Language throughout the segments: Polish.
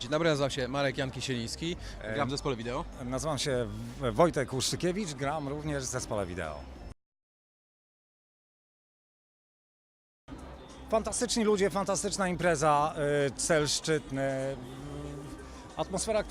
Dzień dobry, nazywam się Marek Jan Kisieliński, gram w zespole wideo. Nazywam się Wojtek Łuszczykiewicz, gram również w zespole wideo. Fantastyczni ludzie, fantastyczna impreza, y, cel szczytny. Atmosfera,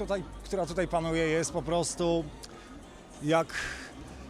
która tutaj panuje jest po prostu jak...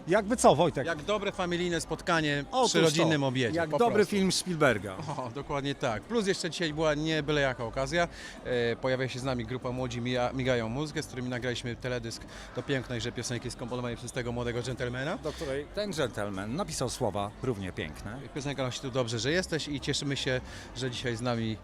Jakby co, Wojtek? Jak dobre familijne spotkanie Otóż przy rodzinnym to, obiedzie. Jak po dobry prostu. film Spielberga. O, dokładnie tak. Plus jeszcze dzisiaj była nie byle jaka okazja. E, pojawia się z nami grupa Młodzi Mija, Migają Mózgę, z którymi nagraliśmy teledysk do piękniejszej piosenki skomponowanej przez tego młodego dżentelmena. Do której ten gentleman napisał słowa równie piękne. Piosenka nosi tu dobrze, że jesteś i cieszymy się, że dzisiaj z nami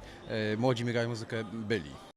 e, Młodzi Migają Muzykę byli.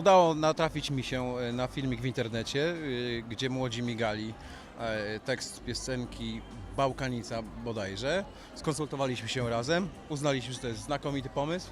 Udało natrafić mi się e, na filmik w internecie, e, gdzie młodzi migali e, tekst piosenki Bałkanica bodajże. Skonsultowaliśmy się razem, uznaliśmy, że to jest znakomity pomysł.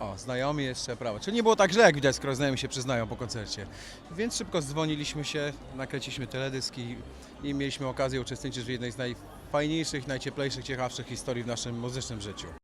O, znajomi jeszcze, prawo. Czyli nie było tak źle, jak widać, skoro znajomi się przyznają po koncercie. Więc szybko dzwoniliśmy się, nakręciliśmy teledyski i mieliśmy okazję uczestniczyć w jednej z najfajniejszych, najcieplejszych, ciekawszych historii w naszym muzycznym życiu.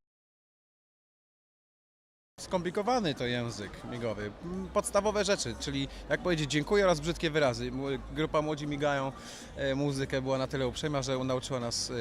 Skomplikowany to język migowy. Mm, Podstawowe rzeczy, czyli jak powiedzieć dziękuję oraz brzydkie wyrazy. Grupa Młodzi Migają e, muzykę była na tyle uprzejma, że nauczyła nas e,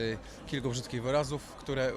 kilku brzydkich wyrazów, które e,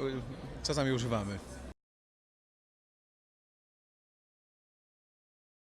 czasami używamy.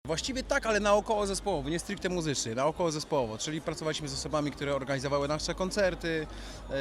Właściwie tak, ale naokoło zespołowo, nie stricte muzycznie, naokoło zespołowo, czyli pracowaliśmy z osobami, które organizowały nasze koncerty, e,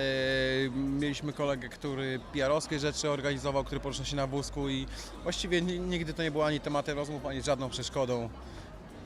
mieliśmy kolegę, który PR-owskie rzeczy organizował, który porusza się na wózku i właściwie ni- nigdy to nie było ani tematem rozmów, ani żadną przeszkodą.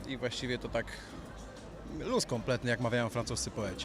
I właściwie to tak luz kompletny, jak mawiają francuscy poeci.